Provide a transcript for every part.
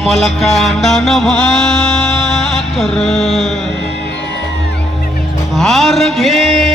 मला कांदा न भाकर. हार घे.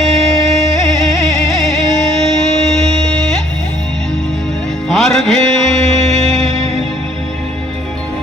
हार घे.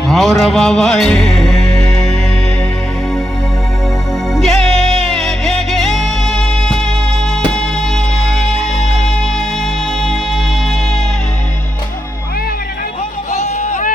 हार बाबा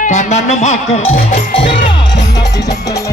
Kanan makan. Kanan makan.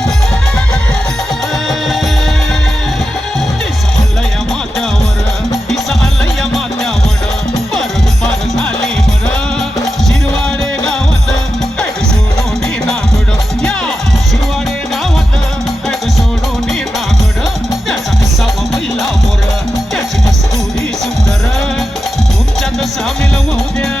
त्यात सामील होऊ द्या.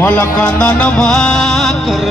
मला कांदा नभा कर?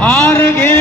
आर घे.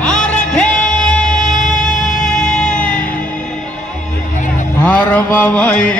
आर घे. आर बाबाई.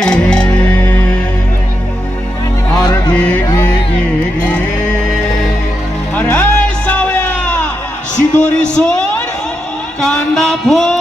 आर घे घे घे. গান্দা ফুল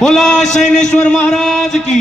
बोला सैनेश्वर महाराज की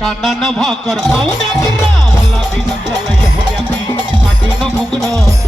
कांदा न भाकर खाऊन या किंदा मला लय हो की काटी न घुंगणं